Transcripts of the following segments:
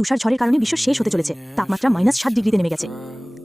তুষার ঝড়ের কারণে বিশ্ব শেষ হতে চলেছে। তাপমাত্রা মাইনাস সাত ডিগ্রিতে নেমে গেছে।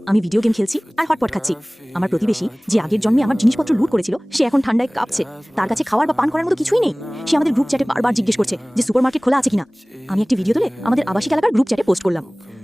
আমি ভিডিও গেম খেলছি আর হটপট খাচ্ছি। আমার প্রতিবেশী যে আগের জন্মে আমার জিনিসপত্র লুট করেছিল, সে এখন ঠান্ডায় কাঁপছে। তার কাছে খাওয়ার বা পান করার মতো কিছুই নেই। সে আমাদের গ্রুপ চ্যাটে বারবার জিজ্ঞেস করছে যে, সুপারমার্কেট খোলা আছে কিনা? আমি একটি ভিডিও তুলে আমাদের আবাসিক এলাকার গ্রুপ চ্যাটে পোস্ট করলাম।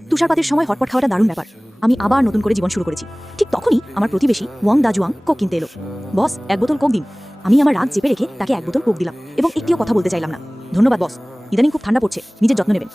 তুষারপাতের সময় হটপট খাওয়াটা দারুণ ব্যাপার। আমি আবার নতুন করে জীবন শুরু করেছি। ঠিক তখনই আমার প্রতিবেশী ওয়াং দাজুয়াং কোক কিনতে এলো। বস, এক বোতল কোক দিন। আমি আমার রাগ চেপে রেখে তাকে এক বোতল কোক দিলাম এবং একটিও কথা বলতে চাইলাম না। ধন্যবাদ, বস। ইদানিং খুব ঠান্ডা পড়ছে। নিজের যত্ন নেবেন।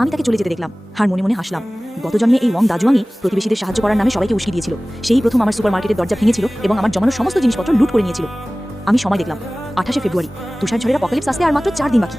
আমি তাকে চলে যেতে দেখলাম আর মনে মনে হাসলাম। গত জন্মে এই ওয়াং দাজুয়াংই প্রতিবেশীদের সাহায্য করার নামে সবাইকে উস্কি দিয়েছিল। সেই প্রথম আমার সুপার মার্কেটের দরজা ভেঙেছিল এবং আমার জমানো সমস্ত জিনিসপত্র লুট করে নিয়েছিল। আমি সময় দেখলাম, আঠাশে ফেব্রুয়ারি তুষার ঝড়ের অপকালিপস আসতে আর মাত্র চার দিন বাকি।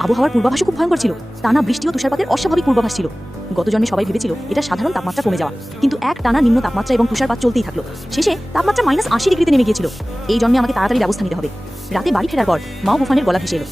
আবহাওয়ার পূর্বাভাসও খুব ভয়ঙ্কর ছিল। টানা বৃষ্টি ও তুষারপাতের অস্বাভাবিক পূর্বাভাস ছিল। গত জন্মে সবাই ভেবেছিল, এটা সাধারণ তাপমাত্রা কমে যাওয়া। কিন্তু এক টানা নিম্ন তাপমাত্রা এবং তুষারপাত চলতেই থাকল। শেষে তাপমাত্রা মাইনাস আশি ডিগ্রিতে নেমে গিয়েছিল। এই জন্মে আমাকে তাড়াতাড়ি ব্যবস্থা নিতে হবে। রাতে বাড়ি ফেরার পর মাও বুফানের গলা ভেসে এলো।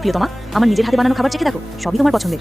প্রিয়তমা, আমার নিজের হাতে বানানো খাবার চেখে দেখো, সবই তোমার পছন্দের।